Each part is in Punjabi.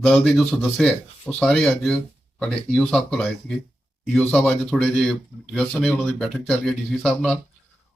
ਦਲ ਦੇ ਜੋ ਸਦੱਸਿਆ ਹੈ, ਉਹ ਸਾਰੇ ਅੱਜ ਸਾਡੇ ਈਓ ਸਾਹਿਬ ਕੋਲ ਆਏ ਸੀਗੇ। ਈਓ ਸਾਹਿਬ ਅੱਜ ਥੋੜੇ ਜੇ ਵਿਅਸਤ ਨੇ, ਉਹਨਾਂ ਦੀ ਬੈਠਕ ਚੱਲ ਰਹੀ ਹੈ ਡੀਸੀ ਸਾਹਿਬ ਨਾਲ।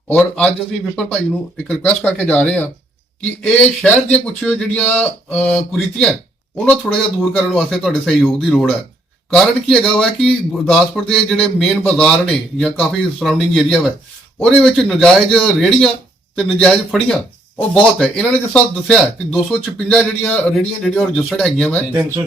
ਔਰ ਅੱਜ ਅਸੀਂ ਵਿਪਰ ਭਾਈ ਨੂੰ ਇੱਕ ਰਿਕੁਐਸਟ ਕਰਕੇ ਜਾ ਰਹੇ ਹਾਂ ਕਿ ਇਹ ਸ਼ਹਿਰ ਦੀਆਂ ਕੁਝ ਜਿਹੜੀਆਂ ਕੁਰੀਤੀਆਂ ਉਹਨਾਂ ਥੋੜਾ ਜਿਹਾ ਦੂਰ ਕਰਨ ਵਾਸਤੇ ਤੁਹਾਡੇ ਸਹਿਯੋਗ ਦੀ ਲੋੜ ਹੈ। ਕਾਰਨ ਕੀ ਹੈਗਾ ਵਾ ਕਿ ਗੁਰਦਾਸਪੁਰ ਦੇ ਜਿਹੜੇ ਮੇਨ ਬਾਜ਼ਾਰ ਨੇ ਜਾਂ ਕਾਫੀ ਸਰਾਊਂਡਿੰਗ ਏਰੀਆ ਵਾ, ਉਹਦੇ ਵਿੱਚ ਨਜਾਇਜ਼ ਰੇੜੀਆਂ ਤੇ ਨਜਾਇਜ਼ ਫੜੀਆਂ ਉਹ ਬਹੁਤ ਹੈ। ਇਹਨਾਂ ਨੇ ਜਿਸ ਤਰ੍ਹਾਂ ਦੱਸਿਆ ਕਿ 256 ਜਿਹੜੀਆਂ ਰੇੜੀਆਂ ਜਿਹੜੀਆਂ ਰਜਿਸਟਰਡ ਹੈਗੀਆਂ ਵਾ 300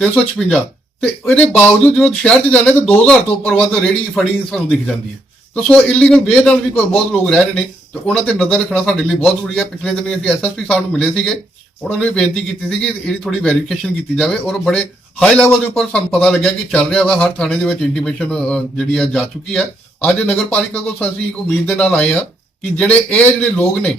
356 ਤੇ ਇਹਦੇ ਬਾਵਜੂਦ ਜਦੋਂ ਸ਼ਹਿਰ 'ਚ ਜਾਂਦੇ ਤਾਂ 2000 ਤੋਂ ਉੱਪਰ ਵੱਧ ਰੇੜੀ ਫੜੀ ਸਾਨੂੰ ਦਿਖ ਜਾਂਦੀ ਹੈ। ਤਾਂ ਸੋ ਇਲੀਗਲ ਵੇ ਨਾਲ ਵੀ ਕੋਈ ਬਹੁਤ ਲੋਕ ਰਹਿ ਰਹੇ ਨੇ। ਤੇ ਉਹਨਾਂ ਤੇ ਨਜ਼ਰ ਰੱਖਣਾ ਸਾਡੇ ਲਈ ਬਹੁਤ ਜ਼ਰੂਰੀ ਹੈ। ਪਿਛਲੇ ਦਿਨ ਅਸੀਂ ਐਸਐਸਪੀ ਸਾਹਿਬ ਨੂੰ ਮਿਲੇ ਸੀਗੇ। ਉਹਨਾਂ ਨੇ ਵੀ ਬੇਨਤੀ ਕੀਤੀ ਸੀ ਕਿ ਇਹਦੀ ਥੋੜੀ ਵੈਰੀਫਿਕੇਸ਼ਨ ਕੀਤੀ ਜਾਵੇ ਔਰ ਬੜੇ ਹਾਈ ਲੈਵਲ ਦੇ ਉੱਪਰ ਸਾਨੂੰ ਪਤਾ ਲੱਗਿਆ ਕਿ ਚੱਲ ਰਿਹਾ ਵਾ। ਹਰ ਥਾਣੇ ਦੇ ਵਿੱਚ ਇੰਟੀਮੇਸ਼ਨ ਜਿਹੜੀ ਹੈ ਜਾ ਚੁੱਕੀ ਹੈ। ਅੱਜ ਨਗਰਪਾਲਿਕਾ ਕੋਲ ਅਸੀਂ ਇੱਕ ਉਮੀਦ ਦੇ ਨਾਲ ਆਏ ਆ ਕਿ ਜਿਹੜੇ ਇਹ ਜਿਹੜੇ ਲੋਕ ਨੇ,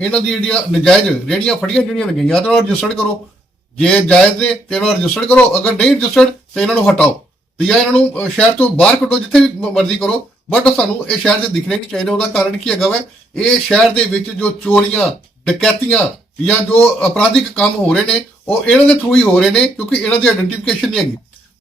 ਇਹਨਾਂ ਦੀ ਜਿਹੜੀਆਂ ਨਜਾਇਜ਼ ਰੇੜੀਆਂ ਫੜੀਆਂ ਜਿਹੜੀਆਂ ਲੱਗੀਆਂ ਤਾਂ ਰਜਿਸਟਰਡ ਕਰੋ। ਜੇ ਜਾਇਜ਼ ਨੇ, ਤੇ ਇਹਨਾਂ ਨੂੰ ਰਜਿਸਟਰਡ ਕਰੋ। ਅਗਰ ਨਹੀਂ ਰਜਿਸਟਰਡ ਤੇ ਇਹਨਾਂ ਨੂੰ ਹਟਾਓ। ਤੇ ਜਾਂ ਇਹਨਾਂ ਨੂੰ ਸ਼ਹਿਰ ਤੋਂ ਬਾਹਰ ਕੱਢੋ, ਜਿੱਥੇ ਵੀ ਮਰਜ਼ੀ ਕਰੋ। ਬਟ ਸਾਨੂੰ ਇਹ ਸ਼ਹਿਰ 'ਚ ਦਿਖਣੇ ਨਹੀਂ ਚਾਹੀਦੇ, ਉਹਦਾ ਕਾਰਨ ਕੀ ਹੈਗਾ ਵਾ? ਇਹ ਸ਼ਹਿਰ ਦੇ ਵਿੱਚ ਜੋ ਚੋਰੀਆਂ, ਡਕੈਤੀਆਂ, ਜਾਂ ਜੋ ਅਪਰਾਧਿਕ ਕੰਮ ਹੋ ਰਹੇ ਨੇ, ਉਹ ਇਹਨਾਂ ਦੇ ਥਰੂ ਹੀ ਹੋ ਰਹੇ ਨੇ, ਕਿਉਂਕਿ ਇਹਨਾਂ ਦੀ ਆਇਡੈਂਟੀਫਿਕੇਸ਼ਨ ਨਹੀਂ ਹੈਗੀ।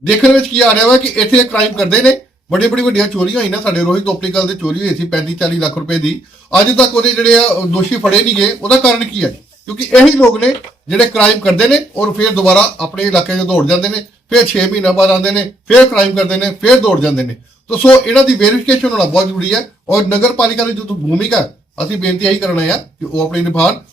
ਦੇਖਣ ਵਿੱਚ ਕੀ ਆ ਰਿਹਾ ਵਾ ਕਿ ਇੱਥੇ ਕ੍ਰਾਈਮ ਕਰਦੇ ਨੇ ਬੜੀ ਬੜੀ ਵੱਡੀਆਂ ਚੋਰੀਆਂ ਹੋਈਆਂ ਸਾਡੇ ਰੋਹਿਤ ਆਪਟੀਕਲ ਦੇ ਚੋਰੀ ਹੋਈ ਸੀ 35 40 ਲੱਖ ਰੁਪਏ ਦੀ। ਅੱਜ ਤੱਕ ਉਹਦੇ ਜਿਹੜੇ ਆ ਦੋਸ਼ੀ ਫੜੇ ਨਹੀਂ ਗਏ। ਉਹਦਾ ਕਾਰਨ ਕੀ ਹੈ? ਕਿਉਂਕਿ ਇਹੀ ਲੋਕ ਨੇ ਜਿਹੜੇ ਕ੍ਰਾਈਮ ਕਰਦੇ ਨੇ ਔਰ ਫਿਰ ਦੁਬਾਰਾ ਆਪਣੇ ਇਲਾਕੇ 'ਚ ਦੌੜ ਜਾਂਦੇ ਨੇ ਫਿਰ 6 ਮਹੀਨਾ ਬਾਅਦ ਆਉਂਦੇ ਨੇ ਫਿਰ ਕ੍ਰਾਈਮ ਕਰਦੇ ਨੇ ਫਿਰ ਦੌੜ ਜਾਂਦੇ ਨੇ। ਤਾਂ ਸੋ ਇਹਨਾਂ ਦੀ ਵੈਰੀਫਿਕੇਸ਼ਨ ਹੋਣਾ ਬਹੁਤ ਜ਼ਰੂਰੀ ਹੈ ਔਰ ਨਗਰਪਾਲਿਕਾ ਦੀ ਜੋ ਭੂਮਿਕਾ ਅਸੀਂ ਬੇਨਤੀ ਇਹੀ ਕਰਨਾ ਹੈ ਕਿ ਉਹ ਆਪਣੀ ਨਿਭਾਣ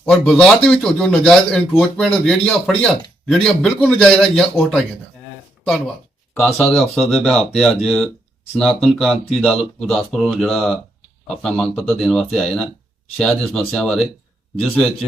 ਔਰ ਬਾਜ਼ਾਰ ਦੇ ਵਿੱਚੋਂ ਜੋ ਨਜਾਇਜ਼ ਐਨਕਰੋਚਮੈਂਟ ਰੇੜੀਆਂ ਫੜੀਆਂ ਜਿਹੜੀਆਂ ਬਿਲਕੁਲ ਨਜਾਇਜ਼ ਹੈਗੀਆਂ ਉਹ ਹਟਾਈਆਂ ਜਾਣ। ਧੰਨਵਾਦ। ਕਾਸਾ ਦੇ ਅਫਸਰ ਦੇ ਬਿਹਾਫ ਤੇ ਅੱਜ ਸਨਾਤਨ ਕ੍ਰਾਂਤੀ ਦਲ ਗੁਰਦਾਸਪੁਰ ਨੂੰ ਜਿਹੜਾ ਆਪਣਾ ਮੰਗ ਪੱਤਰ ਦੇਣ ਵਾਸਤੇ ਆਏ ਨਾ, ਸ਼ਹਿਰ ਦੀ ਸਮੱਸਿਆ ਬਾਰੇ, ਜਿਸ ਵਿੱਚ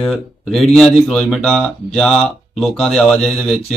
ਰੇੜੀਆਂ ਦੀ ਕਲੋਜਮੈਂਟਾਂ ਜਾਂ ਲੋਕਾਂ ਦੀ ਆਵਾਜਾਈ ਦੇ ਵਿੱਚ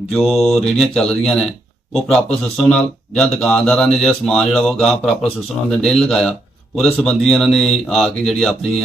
ਜੋ ਰੇੜੀਆਂ ਚੱਲ ਰਹੀਆਂ ਨੇ, ਉਹ ਪ੍ਰਾਪਰ ਸਿਸਟਮ ਨਾਲ ਜਾਂ ਦੁਕਾਨਦਾਰਾਂ ਨੇ ਜਿਹੜਾ ਸਮਾਨ ਜਿਹੜਾ ਵਾ ਉਹ ਗਾਂ ਪ੍ਰਾਪਰ ਸਿਸਟਮ ਨਾਲ ਨਹੀਂ ਲਗਾਇਆ, ਉਹਦੇ ਸੰਬੰਧੀ ਇਹਨਾਂ ਨੇ ਆ ਕੇ ਜਿਹੜੀ ਆਪਣੀ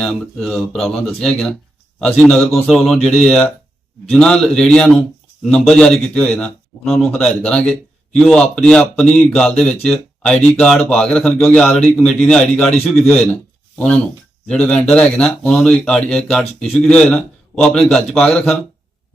ਪ੍ਰੋਬਲਮ ਦੱਸੀਆਂ ਹੈਗੀਆਂ ਅਸੀਂ ਨਗਰ ਕੌਂਸਲ ਵੱਲੋਂ ਜਿਹੜੇ ਆ, ਜਿਨ੍ਹਾਂ ਰੇੜੀਆਂ ਨੂੰ ਨੰਬਰ ਜਾਰੀ ਕੀਤੇ ਹੋਏ ਨਾ, ਉਹਨਾਂ ਨੂੰ ਹਦਾਇਤ ਕਰਾਂਗੇ। ਕਿ ਉਹ ਆਪਣੀ ਆਪਣੀ ਗੱਲ ਦੇ ਵਿੱਚ ਆਈਡੀ ਕਾਰਡ ਪਾ ਕੇ ਰੱਖਣ, ਕਿਉਂਕਿ ਆਲਰੇਡੀ ਕਮੇਟੀ ਨੇ ਆਈਡੀ ਕਾਰਡ ਇਸ਼ੂ ਕੀਤੇ ਹੋਏ ਨੇ ਉਹਨਾਂ ਨੂੰ। ਜਿਹੜੇ ਵੈਂਡਰ ਹੈਗੇ ਨਾ, ਉਹਨਾਂ ਨੂੰ ਆਈਡੀ ਕਾਰਡ ਇਸ਼ੂ ਕੀਤੇ ਹੋਏ ਨੇ, ਉਹ ਆਪਣੇ ਗੱਲ 'ਚ ਪਾ ਕੇ ਰੱਖਣ।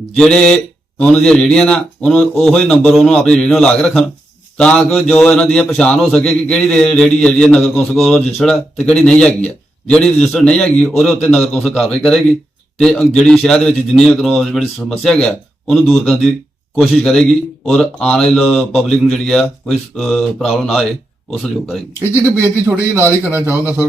ਜਿਹੜੇ ਉਹਨਾਂ ਦੀਆਂ ਰੇੜੀਆਂ ਨਾ, ਉਹਨੂੰ ਉਹੋ ਹੀ ਨੰਬਰ ਉਹਨੂੰ ਆਪਣੀ ਰੇੜੀ ਨੂੰ ਲਾ ਕੇ ਰੱਖਣ, ਤਾਂ ਕਿ ਜੋ ਇਹਨਾਂ ਦੀਆਂ ਪਛਾਣ ਹੋ ਸਕੇ ਕਿ ਕਿਹੜੀ ਰੇ- ਰੇੜੀ ਜਿਹੜੀ ਹੈ ਨਗਰ ਕੌਂਸਲ ਕੋਲ ਰਜਿਸਟਰਡ ਹੈ ਤੇ ਕਿਹੜੀ ਨਹੀਂ ਹੈਗੀ ਹੈ। ਜਿਹੜੀ ਰਜਿਸਟਰਡ ਨਹੀਂ ਹੈਗੀ, ਉਹਦੇ ਉੱਤੇ ਨਗਰ ਕੌਂਸਲ ਕਾਰਵਾਈ ਕਰੇਗੀ ਤੇ ਜਿਹੜੀ ਸ਼ਹਿਰ ਦੇ ਵਿੱਚ ਜਿੰਨੀ ਕਰੋ ਜਿਹੜੀ ਸਮੱਸਿਆ ਹੈ, ਉਹਨੂੰ ਦੂਰ ਕਰਨ ਦੀ ਕੋਸ਼ਿਸ਼ ਕਰੇਗੀ ਔਰ ਆਉਣ ਵਾਲੀ ਪਬਲਿਕ ਨੂੰ ਜਿਹੜੀ ਆ ਕੋਈ ਪ੍ਰੋਬਲਮ ਨਾ ਆਏ ਉਹ ਸਹਿਯੋਗ ਕਰੇਗੀ। ਇਹ ਜੀ ਇੱਕ ਬੇਨਤੀ ਛੋਟੀ ਜਿਹੀ ਨਾਲ ਹੀ ਕਰਨਾ ਚਾਹੂੰਗਾ ਸਰ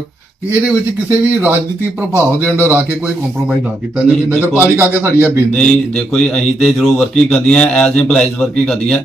ਕਿ ਇਹਦੇ ਵਿੱਚ ਕਿਸੇ ਵੀ ਰਾਜਨੀਤੀ ਪ੍ਰਭਾਵ ਦੇ ਅੰਡਰ ਆ ਕੇ ਕੋਈ ਕੰਪਰੋਮਾਈਜ਼ ਨਾ ਕੀਤਾ ਜਾਵੇ। ਨਗਰਪਾਲਿਕਾ ਕੇ ਸਾਡੀ ਇਹ ਬੇਨਤੀ। ਨਹੀਂ ਦੇਖੋ ਜੀ ਅਸੀਂ ਤੇ ਜਦੋਂ ਵਰਕਿੰਗ ਕਰਦੀਆਂ ਐਜ਼ EMPLOYEES ਵਰਕਿੰਗ ਕਰਦੀਆਂ।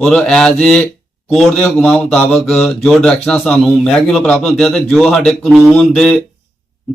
ਔਰ ਐਜ਼ ਏ ਕੋਰਟ ਦੇ ਹੁਕਮਾਂ ਮੁਤਾਬਕ ਜੋ ਡਾਇਰੈਕਸ਼ਨਾਂ ਸਾਨੂੰ ਮਹਿਕਮੇ ਵੱਲੋਂ ਪ੍ਰਾਪਤ ਹੁੰਦੀਆਂ ਤੇ ਜੋ ਸਾਡੇ ਕਾਨੂੰਨ ਦੇ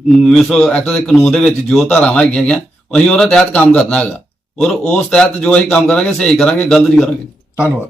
ਮਿਸੋ ਐਕਟ ਦੇ ਕਾਨੂੰਨ ਦੇ ਵਿੱਚ ਜੋ ਧਾਰਾਵਾਂ ਹੈਗੀਆਂ ਹੈਗੀਆਂ, ਅਸੀਂ ਉਹਦੇ ਤਹਿਤ ਕੰਮ ਕਰਨਾ ਹੈਗਾ। ਔਰ ਉਸ ਤਹਿਤ ਜੋ ਅਸੀਂ ਕੰਮ ਕਰਾਂਗੇ ਸਹੀ ਕਰਾਂਗੇ ਗਲਤ ਨਹੀਂ ਕਰਾਂਗੇ। ਧੰਨਵਾਦ।